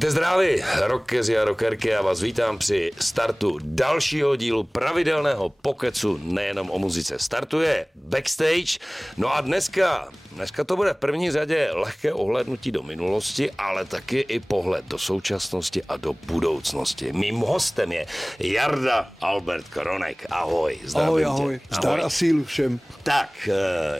Buďte zdraví, rockeři a rockerky, já vás vítám při startu dalšího dílu pravidelného pokecu nejenom o muzice. Startuje Backstage, no a dneska, dneska to bude v první řadě lehké ohlednutí do minulosti, ale taky i pohled do současnosti a do budoucnosti. Mým hostem je Jarda Albert Kronek. Ahoj, zdravím Ahoj, tě. ahoj. Zdar a sílu všem. Tak, eh,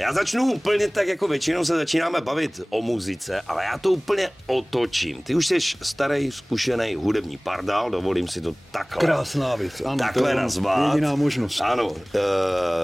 já začnu úplně tak, jako většinou se začínáme bavit o muzice, ale já to úplně otočím. Ty už jsi starý, zkušený hudební pardál, dovolím si to takhle. Krásná věc, ano, to takhle je nazvat. jediná možnost. Ano, eh,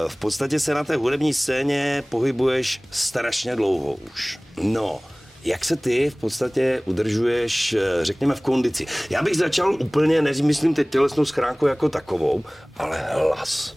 v podstatě se na té hudební scéně pohybuješ strašně dlouho už. No, jak se ty v podstatě udržuješ, eh, řekněme, v kondici? Já bych začal úplně, nezmyslím teď tělesnou schránku jako takovou, ale hlas.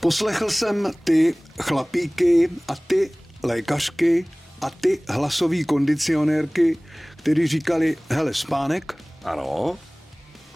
Poslechl jsem ty chlapíky a ty lékařky a ty hlasové kondicionérky, kteří říkali, hele, spánek, Ano,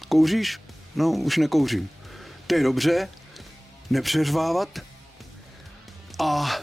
kouříš? No, už nekouřím. To je dobře, nepřeřvávat. A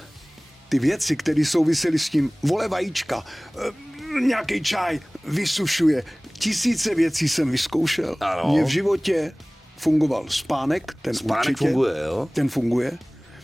ty věci, které souvisely s tím, vole vajíčka, nějaký čaj, vysušuje, tisíce věcí jsem vyzkoušel. Ano. Mně v životě fungoval spánek, ten Spánek určitě. funguje, jo? Ten funguje,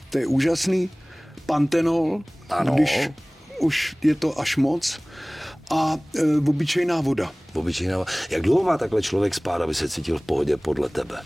to je úžasný. Pantenol, Ano. když už je to až moc. A e, obyčejná voda. obyčejná. Jak dlouho má takhle člověk spát, aby se cítil v pohodě podle tebe?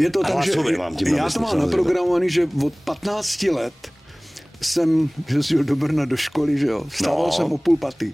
Je to tak, že mám tím já to mám samozřejmě. naprogramovaný, že od 15 let jsem jezdil do Brna do školy, že jo. Vstával No. jsem o půl patý.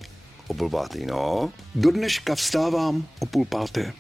O půl pátý, no. Do dneška vstávám o půl páté.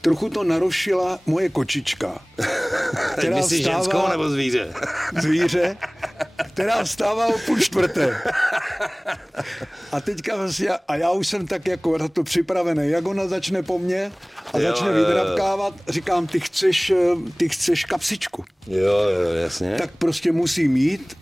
Trochu to narušila moje kočička, která Myslíš ženskou vstává, nebo zvíře? zvíře, která vstává o půl čtvrté. A teďka vlastně, a já už jsem tak jako na to připravený, jak ona začne po mně a Jo, začne jo, vydrabkávat, říkám, ty chceš, eh, ty chceš kapsičku. Jo, jo, jasně. tak prostě musím mít,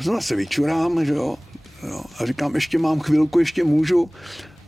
znovu se vyčurám, že jo, jo, a říkám, ještě mám chvilku, ještě můžu,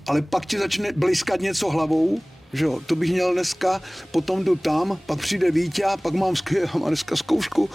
ale pak ti začne bliskat něco hlavou, že jo, to bych měl dneska, potom jdu tam, pak přijde Vítě, pak mám, mám dneska zkoušku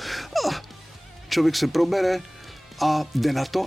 a člověk se probere a jde na to.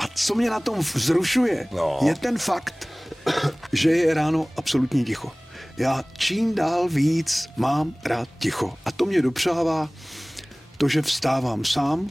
A co mě na tom vzrušuje, No. je ten fakt, že je ráno absolutní ticho. Já čím dál víc mám rád ticho. A to mě dopřává to, že vstávám sám,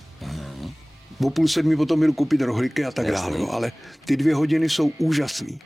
o půl sedmi potom jdu koupit rohlíky a tak Jasný. dále. Ale ty dvě hodiny jsou úžasný.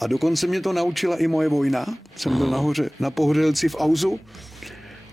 A dokonce mě to naučila i moje vojna. Jsem byl nahoře, na Pohořelci v Auzu.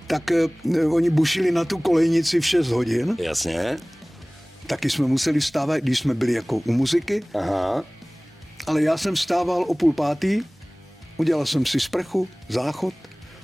Tak eh, oni bušili na tu kolejnici v 6 hodin. Jasně. Taky jsme museli vstávat, když jsme byli jako u muziky. Aha. Ale já jsem vstával o půl pátý, udělal jsem si sprchu, záchod,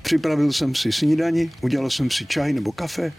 připravil jsem si snídani, udělal jsem si čaj nebo kafe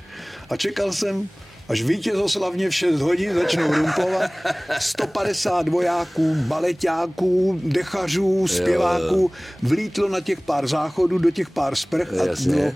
a čekal jsem, až vítězoslavně v 6 hodin začnou rumpovat 150 vojáků, baletáků, dechařů, zpěváků, vlítlo na těch pár záchodů, do těch pár sprch a bylo,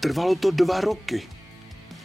trvalo to dva roky.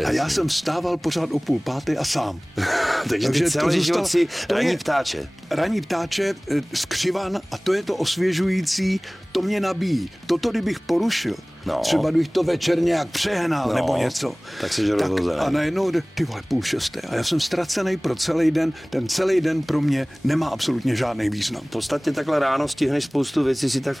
A já jsem stával pořád o půl páté a sám. Takže ty celý život si to raní je- ptáče. Raní ptáče, eh, skřivan a to je to osvěžující, to mě nabíjí. Toto, kdybych porušil, No. třeba kdybych to večer nějak přehnal No, nebo něco. tak jsi rozhozený. A najednou, jde, ty vole, půl šesté. A já jsem ztracený pro celý den. Ten celý den pro mě nemá absolutně žádný význam. V podstatě takhle ráno stihneš spoustu věcí si tak v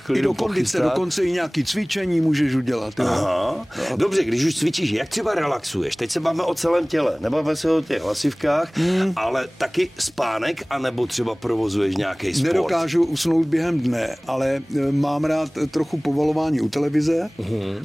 I klidu do kondice, dokonce i nějaký cvičení můžeš udělat. Aha. Dobře, když už cvičíš, jak třeba relaxuješ? Teď se bavíme o celém těle, nebavíme se o těch hlasivkách, Hmm. ale taky spánek, anebo třeba provozuješ nějaký sport? Nedokážu usnout během dne, ale e, mám rád e, trochu povolování u televize,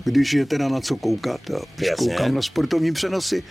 když je teda na co koukat. Když Jasně. koukám na sportovní přenosy.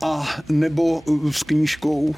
A nebo e, s knížkou,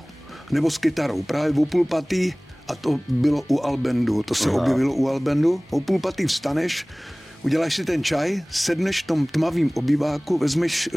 nebo s kytarou. Právě o půl patý, a to bylo u Albendu, to se objevilo u Albendu, o půl patý vstaneš, uděláš si ten čaj, sedneš v tom tmavým obýváku, vezmeš e,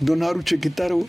do náruče kytaru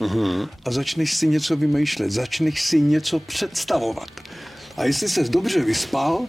a začneš si něco vymýšlet, začneš si něco představovat. A jestli ses dobře vyspal,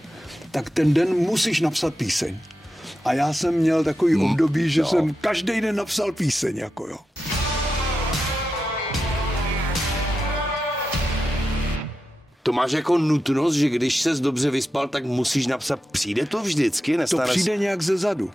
tak ten den musíš napsat píseň. A já jsem měl takový období, že jo. jsem každý den napsal píseň, jako jo. To máš jako nutnost, že když ses dobře vyspal, tak musíš napsat, přijde to vždycky? To Nestane přijde nějak ze zadu.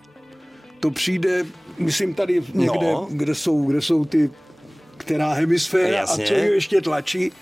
To přijde, myslím tady někde, No. kde, jsou, kde jsou ty, která hemisféra Jasně. a co ji ještě tlačí,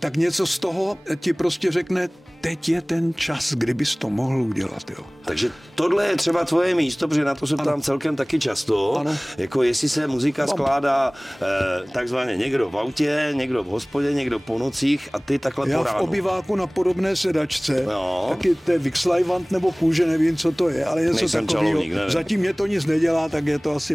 tak něco z toho ti prostě řekne, teď je ten čas, kdybys to mohl udělat. Jo. Takže tohle je třeba tvoje místo, protože na to se ptám celkem taky často. Ano. Jako jestli se muzika skládá eh, takzvaně někdo v autě, někdo v hospodě, někdo po nocích a ty takhle Já po v ránu. obyváku na podobné sedačce, Jo. taky to je Vixlajvant nebo kůže, nevím, co to je, ale něco takového. Zatím mě to nic nedělá, tak je to asi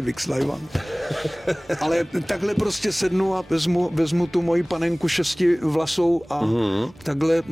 Vixlajvant. ale takhle prostě sednu a vezmu, vezmu tu moji panenku šesti vlasou a Mhm. takhle,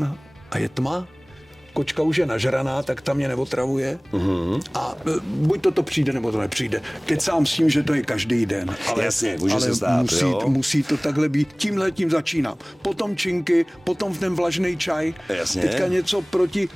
a je tma, kočka už je nažraná, tak tam mě neotravuje. Mhm. A e, buď to to přijde, nebo to nepřijde. Teď sám s tím, že to je každý den. Ale, Jasně, může ale se stát, musí, jo. musí to takhle být. Tímhle tím začínám. Potom činky, potom v ten vlažný čaj. Jasně. Teďka něco proti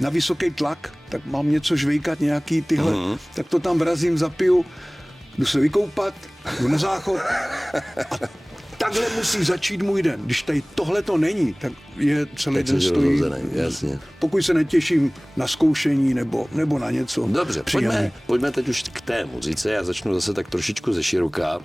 na vysoký tlak, tak mám něco žvejkat, nějaký tyhle, Mhm. tak to tam vrazím, zapiju, jdu se vykoupat, jdu na záchod a takhle musí začít můj den. Když tady tohle to není, tak je celý Tak den stojí. rozhozený, jasně. Pokud se netěším na zkoušení nebo, nebo na něco Dobře, příjemný. pojďme, pojďme teď už k té muzice. Já začnu zase tak trošičku ze široka.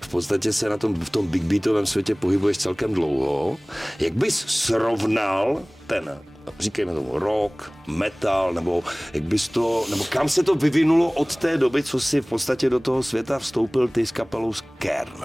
V podstatě se na tom, v tom big beatovém světě pohybuješ celkem dlouho. Jak bys srovnal ten říkejme tomu rock, metal, nebo jak bys to, nebo kam se to vyvinulo od té doby, co si v podstatě do toho světa vstoupil ty s kapelou Kern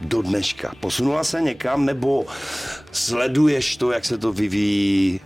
do dneška. Posunula se někam, nebo sleduješ to, jak se to vyvíjí?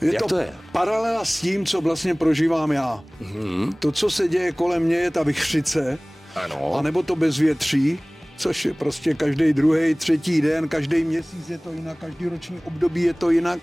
Je jak to, to je? paralela s tím, co vlastně prožívám já. Mm-hmm. To, co se děje kolem mě, je ta vychřice, Ano. anebo to bezvětří, což je prostě každý druhý, třetí den, každý měsíc je to jinak, každý roční období je to jinak.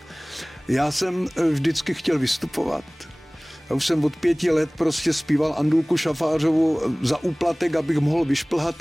Já jsem eh, vždycky chtěl vystupovat. Já už jsem od pěti let prostě zpíval Andulku Šafářovu eh, za úplatek, abych mohl vyšplhat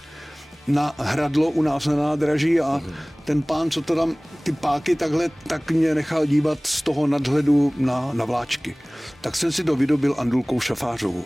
na hradlo u nás na nádraží a ten pán, co to tam, ty páky takhle, tak mě nechal dívat z toho nadhledu na, na vláčky. Tak jsem si to vydobil Andulkou Šafářovou.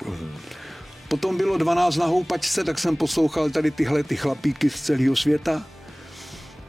Potom bylo 12 na houpačce, tak jsem poslouchal tady tyhle ty chlapíky z celého světa.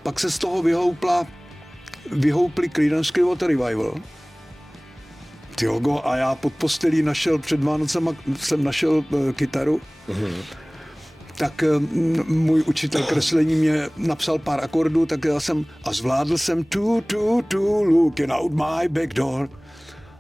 Pak se z toho vyhoupla, vyhoupli Creedence Clearwater Revival. Tyjogo, a já pod postelí našel před Vánocema, jsem našel e, kytaru. Tak e, m, můj učitel kreslení mě napsal pár akordů, tak já jsem a zvládl jsem tu, tu, tu, looking out my back door.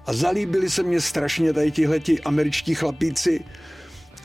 A zalíbili se mě strašně tady tihleti američtí chlapíci.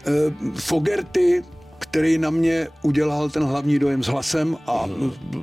E, Fogerty, který na mě udělal ten hlavní dojem s hlasem a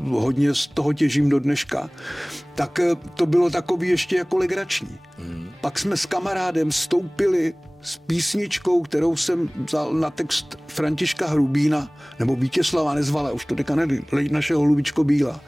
hodně z toho těžím do dneška, tak e, to bylo takový ještě jako legrační. Pak jsme s kamarádem stoupili s písničkou, kterou jsem vzal na text Františka Hrubína, nebo Vítězslava Nezvala, už to teďka nevím, našeho Hlubičko Bíla.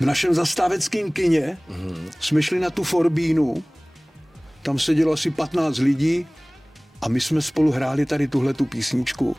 V našem zastáveckém kině jsme šli na tu Forbínu, tam sedělo asi 15 lidí a my jsme spolu hráli tady tuhle tu písničku.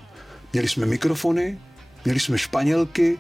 Měli jsme mikrofony, měli jsme španělky,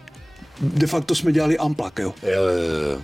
de facto jsme dělali amplak, jo. Jo, jo, jo.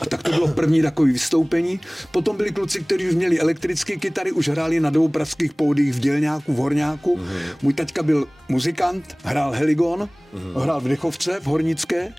A tak to bylo první takové vystoupení. Potom byli kluci, kteří už měli elektrické kytary, už hráli na dvou pražských poudích v Dělňáku, v Horňáku. Mm-hmm. Můj taťka byl muzikant, hrál heligon, mm-hmm. hrál v Dechovce, v Hornické,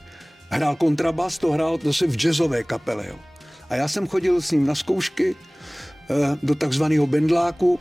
hrál kontrabas, to hrál zase v jazzové kapele. Jo. A já jsem chodil s ním na zkoušky eh, do takzvaného bendláku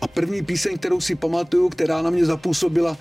a první píseň, kterou si pamatuju, která na mě zapůsobila,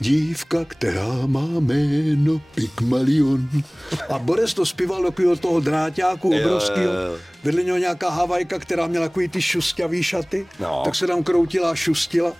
Dívka, která má jméno Pygmalion. A Boris to zpíval do toho dráťáku obrovského. Vedle něho nějaká havajka, která měla takový ty šusťavý šaty. No. Tak se tam kroutila a šustila.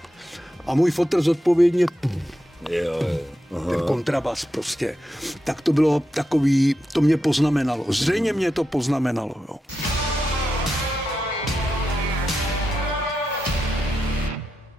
A můj fotr zodpovědně pum, jo, jo. ten kontrabas prostě. Tak to bylo takový, to mě poznamenalo. Zřejmě mě to poznamenalo. Jo.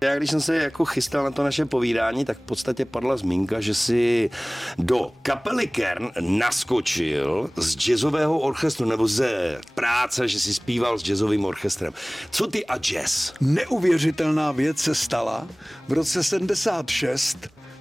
Já když jsem se jako chystal na to naše povídání, tak v podstatě padla zmínka, že si do kapely Kern naskočil z jazzového orchestru, nebo ze práce, že si zpíval s jazzovým orchestrem. Co ty a jazz? neuvěřitelná věc se stala. V roce 76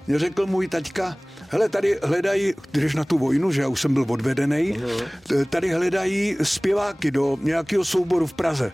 mě řekl můj taťka, hele, tady hledají, když na tu vojnu, že já už jsem byl odvedený, t- tady hledají zpěváky do nějakého souboru v Praze.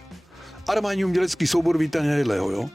Armádní umělecký soubor Víta Nejedleho, jo?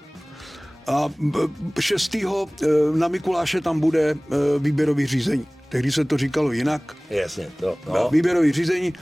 A b- 6. eh, na Mikuláše tam bude eh, výběrový řízení. Tehdy se to říkalo jinak. Jasně, to, No. Výběrový řízení.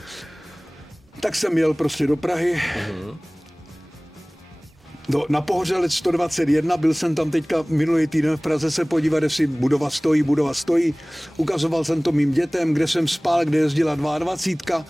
Tak jsem jel prostě do Prahy. No, na Pohořelec 121, byl jsem tam teďka minulý týden v Praze se podívat, jestli budova stojí, budova stojí. Ukazoval jsem to mým dětem, kde jsem spál, kde jezdila 22.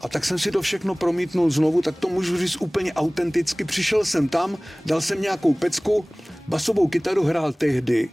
A tak jsem si to všechno promítnul znovu, tak to můžu říct úplně autenticky. Přišel jsem tam, dal jsem nějakou pecku, basovou kytaru hrál tehdy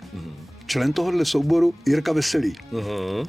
člen tohohle souboru Jirka Veselý. Uh-huh.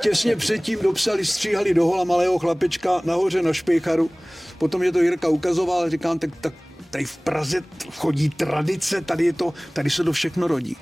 Těsně předtím dopsali, stříhali do hola malého chlapečka nahoře na Špejcharu. Potom je to Jirka ukazoval, říkám, tak, tak tady v Praze chodí tradice, tady, je to, tady se to všechno rodí.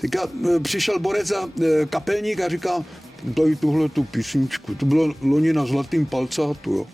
Teďka přišel borec a e, kapelník a říká, tady tuhle tu písničku, to bylo loni na Zlatým palcátu, jo.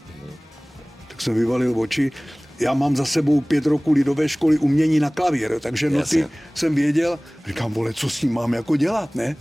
Tak jsem vyvalil oči, já mám za sebou pět roků lidové školy umění na klavír, takže noty Jasně. jsem věděl, říkám, vole, co s tím mám jako dělat, ne?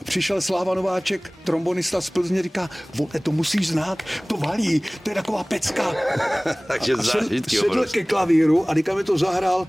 A přišel Sláva Nováček, trombonista z Plzně, říká, vole, to musíš znát, to valí, to je taková pecka. takže a zážitky sedl ke klavíru a teďka mi to zahrál,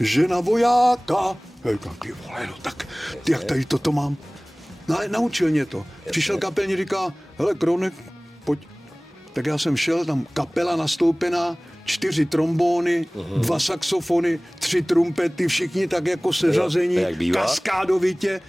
žena vojáka. Já říkám, ty vole, no tak, ty, jak tady toto mám? No ale naučil mě to. Přišel kapelní, říká, hele, Kronek, pojď. Tak já jsem šel, tam kapela nastoupená, čtyři trombóny, uh-huh. dva saxofony, tři trumpety, všichni tak jako seřazení, kaskádovitě.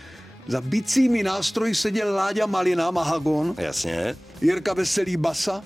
Za bicími nástroji seděl Láďa Malina, Mahagon. Jasně. Jirka Veselý basa,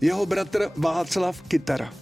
jeho bratr Václav kytara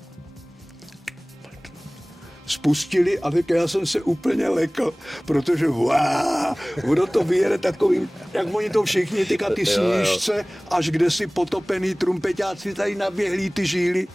spustili a tak já jsem se úplně lekl, protože wow, ono to vyjede takovým, jak oni to všichni, tyka ty snížce, až kde si potopený trumpetáci tady naběhlí ty žíly.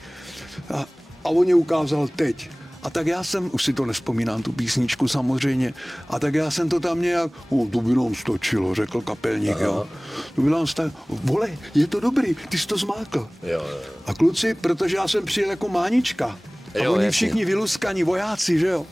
A, a on je ukázal teď. A tak já jsem, už si to nespomínám, tu písničku samozřejmě, a tak já jsem to tam nějak, o, to by nám stačilo, řekl kapelník, Aha. jo. To by nám stačilo, vole, je to dobrý, ty jsi to zmákl. Jo, jo. A kluci, protože já jsem přijel jako mánička, a jo, oni jasně. všichni vyluskaní vojáci, že jo?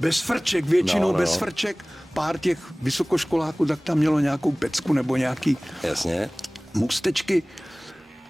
Bez frček, většinou no, no. bez frček. Pár těch vysokoškoláků, tak tam mělo nějakou pecku nebo nějaký jasně. mustečky.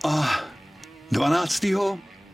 A 12.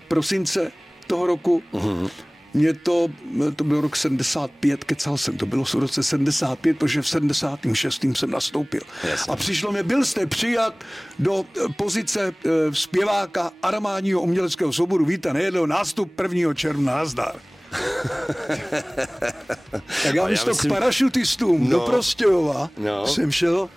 prosince toho roku uh-huh. Mě to, to byl rok 75, kecal jsem, to bylo v roce 75, protože v 76. jsem nastoupil. Jasně. A přišlo mi, byl jste přijat do eh, pozice e, zpěváka armádního uměleckého souboru Víta Nejedlého nástup 1. června, nazdar. tak já místo myslím... k parašutistům no, do Prostějova no. jsem šel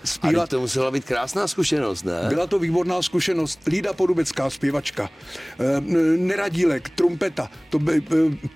zpívat. to musela být krásná zkušenost, ne? Byla to výborná zkušenost. Lída Podubecká, zpěvačka. E, Neradílek, trumpeta. To byl e,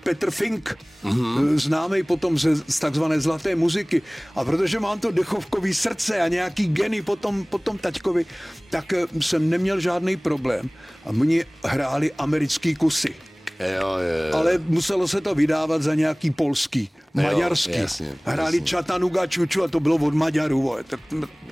Petr Fink, mm-hmm. e, známý potom ze, z takzvané zlaté muziky. A protože mám to dechovkový srdce a nějaký geny potom, potom taťkovi, tak jsem neměl žádný problém. A oni hráli americký kusy. Jo, jo, jo. Ale muselo se to vydávat za nějaký polský, jo, maďarský. Jasně, Hráli jasně. Čatanuga Čuču a to bylo od Maďarů, vole, tak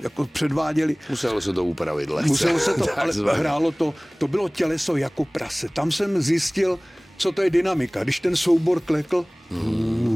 jako předváděli. Muselo se to upravit lehce. Muselo se to, ale hrálo to, to bylo těleso jako prase. Tam jsem zjistil, co to je dynamika. Když ten soubor klekl, hmm.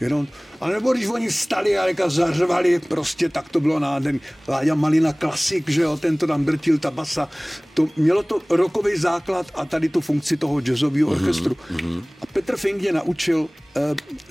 Jenom, a nebo když oni stali a jaka zařvali, prostě tak to bylo nádherný. Láďa Malina klasik, že jo, ten to tam drtil, ta basa. To, mělo to rokový základ a tady tu funkci toho jazzového mm-hmm, orchestru. Mm-hmm. A Petr Fink mě naučil uh,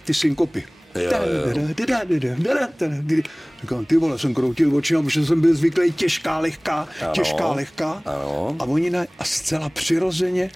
ty synkopy. Říkám, ty vole, jsem kroutil očima, protože jsem byl zvyklý těžká, lehká, ano, těžká, lehká. Ano. A oni na, a zcela přirozeně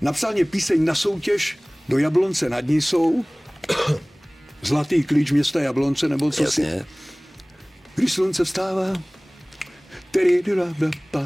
napsal mě píseň na soutěž do Jablonce nad Nisou Zlatý klíč města Jablonce, nebo co Jasně. si. Když slunce vstává, tedy uh,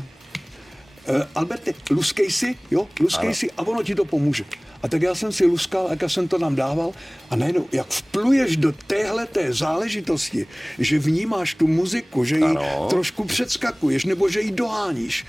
Alberte, luskej si, jo, luskej ano. si a ono ti to pomůže. A tak já jsem si luskal, jak jsem to nám dával a najednou, jak vpluješ do téhle té záležitosti, že vnímáš tu muziku, že ji ano. trošku předskakuješ, nebo že ji doháníš,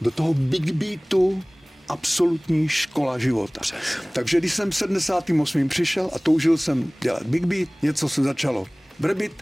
do toho big beatu, absolutní škola života. Přesně. Takže když jsem v 78. přišel a toužil jsem dělat Big Beat, něco se začalo vrbit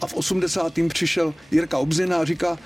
a v 80. přišel Jirka Obzina a říká,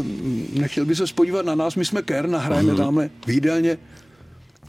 ehm, nechtěl by se podívat na nás, my jsme Ker, nahrajeme uh-huh. tamhle v jídelně,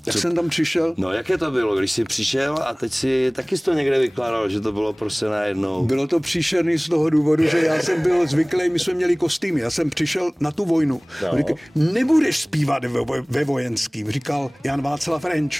jak Co? jsem tam přišel. No jaké to bylo, když jsi přišel a teď si taky jsi to někde vykládal, že to bylo prostě najednou. Bylo to příšerný z toho důvodu, že já jsem byl zvyklý, my jsme měli kostýmy, já jsem přišel na tu vojnu. No. Říkal, nebudeš zpívat ve, ve vojenským, říkal Jan Václav French.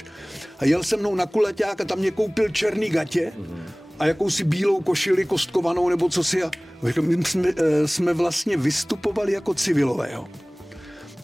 A jel se mnou na kuleťák a tam mě koupil černý gatě mm-hmm. a jakousi bílou košili kostkovanou nebo co si. A říkal, my jsme, eh, jsme vlastně vystupovali jako civilové. Jo.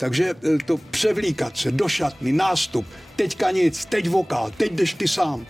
Takže eh, to převlíkat se do šatny, nástup, teďka nic, teď vokál, teď jdeš ty sám.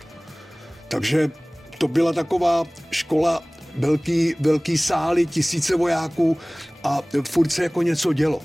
Takže to byla taková škola velký, velký sály, tisíce vojáků a furt se jako něco dělo.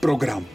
Program.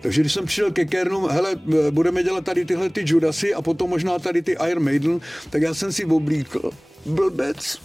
Takže když jsem přišel ke Kernům, hele, budeme dělat tady tyhle ty Judasy a potom možná tady ty Iron Maiden, tak já jsem si oblíkl blbec,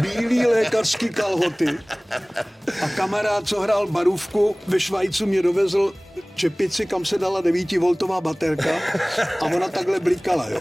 bílý lékařský kalhoty a kamarád, co hrál barůvku ve Švajcu, mě dovezl čepici, kam se dala 9voltová baterka a ona takhle blíkala, jo.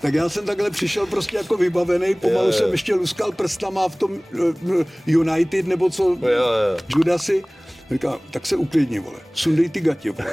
Tak já jsem takhle přišel prostě jako vybavený, pomalu jo, jo. jsem ještě luskal prstama v tom uh, United nebo co, jo, jo. Judasy. Říká, tak se uklidni, vole, sundej ty gatě, vole.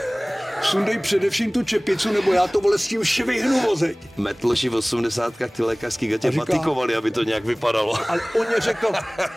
Sundej především tu čepicu, nebo já to vole s tím švihnu vozeď. Metloši v 80. ty lékařský gatě říká, patikovali, aby to nějak vypadalo. Ale on mě řekl,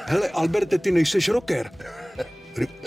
hele Alberte, ty nejseš rocker.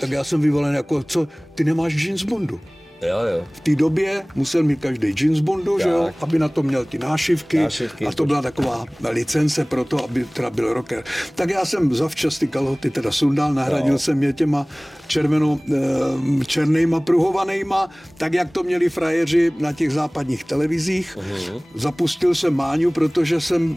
Tak já jsem vyvolen jako, co, ty nemáš jeans bundu. Jo, jo. V té době musel mít každý jeans bundu, že jo, aby na to měl ty nášivky, nášivky a to byla taková licence pro to, aby teda byl rocker. Tak já jsem zavčas ty kalhoty teda sundal, nahradil jo. jsem je těma červeno, eh, černýma pruhovanýma, tak jak to měli frajeři na těch západních televizích. Uh-huh. Zapustil jsem Máňu, protože jsem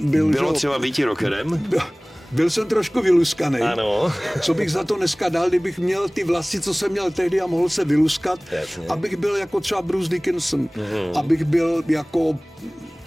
byl... Bylo že, třeba být rockerem? Byl jsem trošku vyluskaný. Ano. Co bych za to dneska dal, kdybych měl ty vlasy, co jsem měl tehdy a mohl se vyluskat, Jasně. abych byl jako třeba Bruce Dickinson, mm-hmm. abych byl jako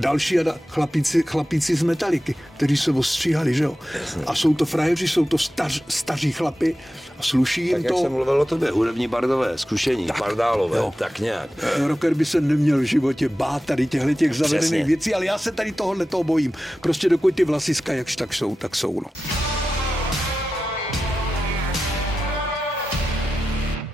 další a chlapíci, chlapíci z metaliky, kteří se ostříhali, že jo. Jasně. A jsou to frajeři, jsou to stař, staří chlapy a sluší jim tak to. jak jsem mluvil o tobě, hudební bardové, zkušení, tak, pardálové, jo. tak nějak. Eh, rocker by se neměl v životě bát tady těchto těch zavedených věcí, ale já se tady tohohle toho bojím. Prostě dokud ty vlasiska jakž tak jsou, tak jsou. No.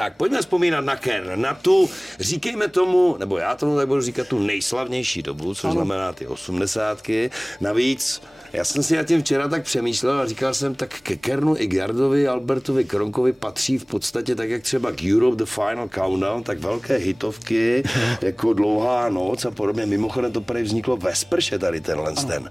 Tak pojďme vzpomínat na Ken, na tu, říkejme tomu, nebo já tomu tak budu říkat, tu nejslavnější dobu, což ano. znamená ty osmdesátky. Navíc já jsem si na tím včera tak přemýšlel a říkal jsem, tak ke Kernu i Gardovi, Albertovi Kronkovi patří v podstatě tak, jak třeba k Europe The Final Countdown, tak velké hitovky, jako Dlouhá noc a podobně. Mimochodem to tady vzniklo ve sprše tady tenhle ano. ten.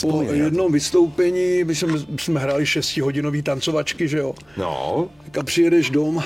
Po jednom vystoupení, my jsme, jsme hráli šestihodinový tancovačky, že jo? No. Tak a přijedeš dom,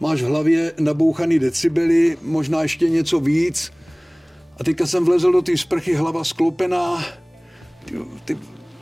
máš v hlavě nabouchaný decibely, možná ještě něco víc. A teďka jsem vlezl do té sprchy, hlava sklopená, ty, ty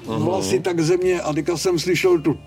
vlasy tak země a teďka jsem slyšel tu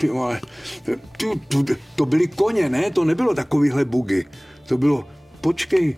ty vole, tu, tu, to byly koně, ne? To nebylo takovýhle bugy. To bylo, počkej,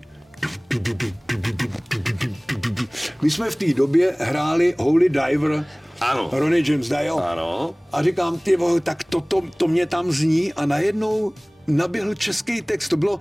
my jsme v té době hráli Holy Diver ano. Ronnie James Dio. Ano. A říkám, ty vole, tak to, to, to mě tam zní a najednou naběhl český text. To bylo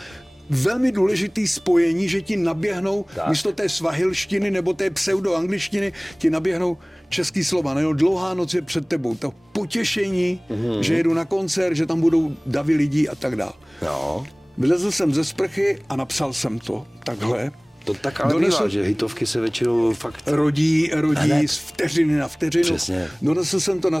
velmi důležitý spojení, že ti naběhnou tak. místo té svahilštiny nebo té pseudoangličtiny ti naběhnou český slova. No, dlouhá noc je před tebou. To potěšení, mm-hmm. že jedu na koncert, že tam budou davy lidí a tak dále. No. Vylezl jsem ze sprchy a napsal jsem to takhle. To tak ale Donesl... bývá, že hitovky se většinou fakt... Rodí, rodí z vteřiny na vteřinu. Přesně. Donesl jsem to na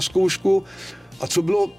zkoušku a co bylo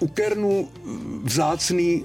u Kernu vzácný,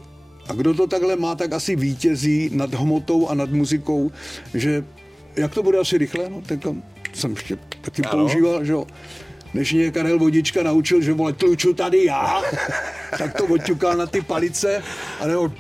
a kdo to takhle má, tak asi vítězí nad hmotou a nad muzikou, že jak to bude asi rychle, no, tak jsem ještě taky ano. používal, že jo. Než mě Karel Vodička naučil, že vole, tluču tady já, tak to odťukal na ty palice a nebo...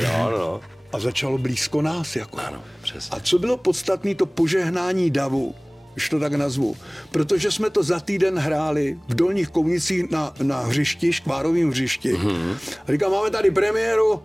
Jo, no a začalo blízko nás. Jako. Ano, přesně. A co bylo podstatné, to požehnání davu, když to tak nazvu. Protože jsme to za týden hráli v Dolních Kounicích na, na hřišti, škvárovým hřišti. Mm-hmm. A říkám, máme tady premiéru,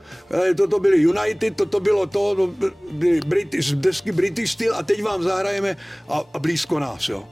eh, toto byly United, toto bylo to, to byly British, desky British Steel a teď vám zahrajeme a, a blízko nás, jo.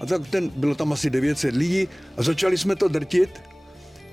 A tak ten, bylo tam asi 900 lidí a začali jsme to drtit.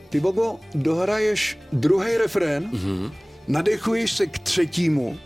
Ty Bogo, dohraješ druhý refrén, mm-hmm nadechuješ se k třetímu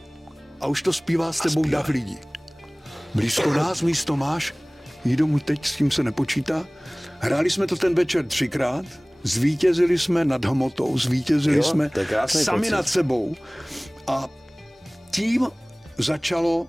a už to zpívá s tebou dav lidí. Blízko nás místo máš, jí mu teď, s tím se nepočítá. Hráli jsme to ten večer třikrát, zvítězili jsme nad hmotou, zvítězili jo, jsme sami pocit. nad sebou a tím začalo,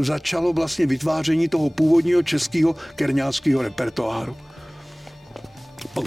e, začalo vlastně vytváření toho původního českého kerňáckého repertoáru.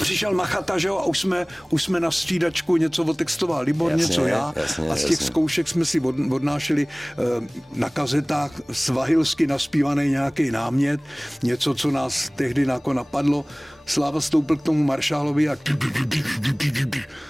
Přišel Machata, že jo, a už jsme, už jsme na střídačku něco otextoval Libor, Jasně, něco já. jasně, a z těch jasně. zkoušek jsme si od, odnášeli eh, na kazetách svahilsky naspívaný nějaký námět, něco, co nás tehdy jako napadlo. Sláva stoupil k tomu maršálovi a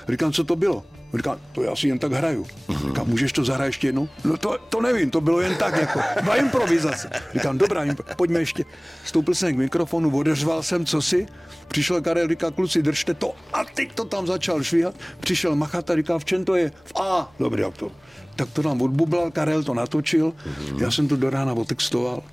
říkám, co to bylo? Říkám, to já si jen tak hraju. Říkám, můžeš to zahrát ještě jednou? No to, to nevím, to bylo jen tak, jako, dva improvizace. Říkám, dobrá, impro- pojďme ještě. Stoupil jsem k mikrofonu, odeřval jsem cosi, přišel Karel, říká, kluci, držte to. A teď to tam začal švíhat. Přišel Machata, říká, v čem to je? V A. Dobrý, jak to? Tak to nám odbublal, Karel to natočil, já jsem to do rána otextoval.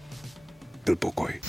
Byl pokoj.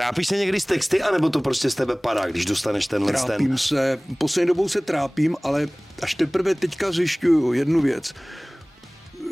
Trápíš se někdy s texty, anebo to prostě z tebe padá, když dostaneš tenhle ten? Trápím se, poslední dobou se trápím, ale až teprve teďka zjišťuju jednu věc.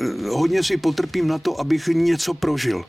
Eh, Hodně si potrpím na to, abych něco prožil.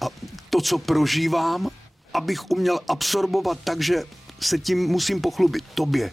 A to, co prožívám, abych uměl absorbovat tak, že se tím musím pochlubit tobě,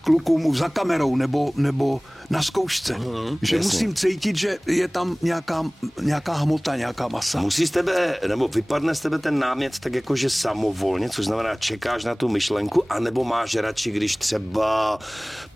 klukům za kamerou nebo, nebo na zkoušce. Mm, že jasně. musím cítit, že je tam nějaká, nějaká hmota, nějaká masa. Musí z tebe, nebo vypadne z tebe ten námět tak jakože samovolně, což znamená čekáš na tu myšlenku, anebo máš radši, když třeba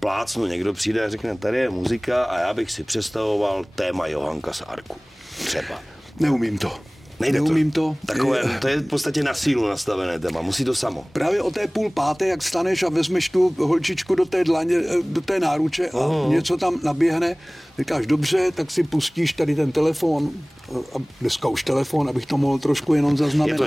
plácnu, někdo přijde a řekne, tady je muzika a já bych si představoval téma Johanka z Arku. Třeba. Neumím to. Nejde Neumím to. to. Takové, to je v podstatě na sílu nastavené téma, musí to samo. Právě o té půl páté, jak staneš a vezmeš tu holčičku do té dlaně, eh, do té náruče a Aha. něco tam naběhne, říkáš dobře, tak si pustíš tady ten telefon, a dneska už telefon, abych to mohl trošku jenom zaznamenat. Je to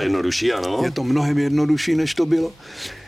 jednodušší, ano? Je to mnohem jednodušší, než to bylo.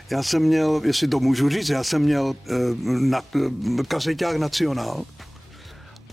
Já jsem měl, jestli to můžu říct, já jsem měl eh, na, eh, kazeťák Nacionál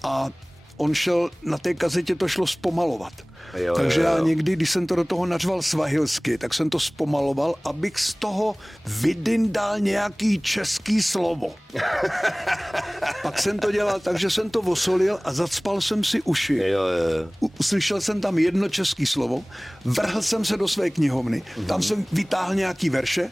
a on šel, na té kazetě to šlo zpomalovat. Jo, Takže jo, jo. já někdy, když jsem to do toho nařval svahilsky, tak jsem to zpomaloval, abych z toho vydindal nějaký český slovo. Pak jsem to dělal tak, že jsem to osolil a zacpal jsem si uši. Jo, jo. U- Uslyšel jsem tam jedno český slovo, vrhl jsem se do své knihovny, tam jsem vytáhl nějaký verše,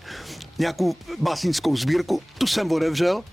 nějakou básnickou sbírku, tu jsem otevřel,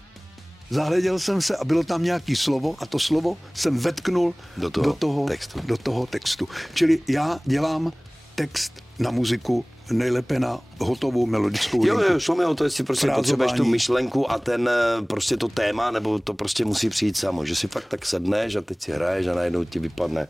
zahleděl jsem se a bylo tam nějaký slovo a to slovo jsem vetknul Do toho do toho, textu. do toho textu. Čili já dělám text na muziku nejlépe na hotovou melodickou Jo, linku. jo, šlo mi o to, jestli prostě Frázování. potřebuješ tu myšlenku a ten eh, prostě to téma, nebo to prostě musí přijít samo, že si fakt tak sedneš a teď si hraješ a najednou ti vypadne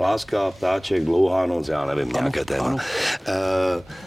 láska, ptáček, dlouhá noc, já nevím, nějaké téma. ano. Eh,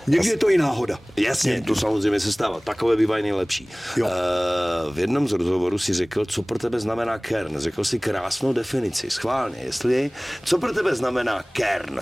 Někdy je to i náhoda. Jasně, to samozřejmě se stává. Takové bývají nejlepší. Jo. Eh, v jednom z rozhovorů si řekl, co pro tebe znamená kern. Řekl si krásnou definici, schválně. Jestli, co pro tebe znamená kern?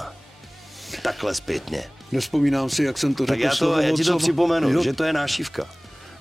Takhle zpětně. Nespomínám si, jak jsem to Tak řekl. já, to, slovo já ti to připomenu, Jo, že to je nášivka.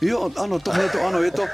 Jo, ano, tohle to ano, je to,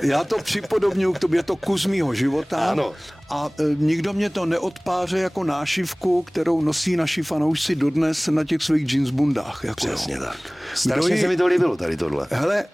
já to připodobňuji k tobě, je to kus mýho života. Ano. A e, nikdo mě to neodpáře jako nášivku, kterou nosí naši fanoušci dodnes na těch svých jeansbundách. Jako, jo. Přesně tak. Kdo Strašně ji- se mi to líbilo, tady tohle. Hele,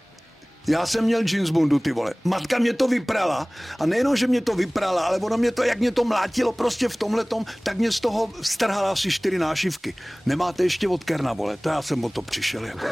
já jsem měl jeansbundu, ty vole. Matka mě to vyprala a nejenom, že mě to vyprala, ale ona mě to, jak mě to mlátilo prostě v tomhle tom, tak mě z toho strhala asi čtyři nášivky. Nemáte ještě od Kerna, vole, to já jsem o to přišel. Jako.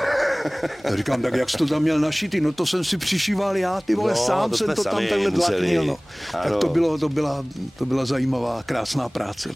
Já říkám, tak jak jsi to tam měl našitý? No to jsem si přišíval já, ty vole, No, sám to jsem to tam takhle museli. dlaknil. No. Tak to, bylo, to, byla, to byla zajímavá, krásná práce.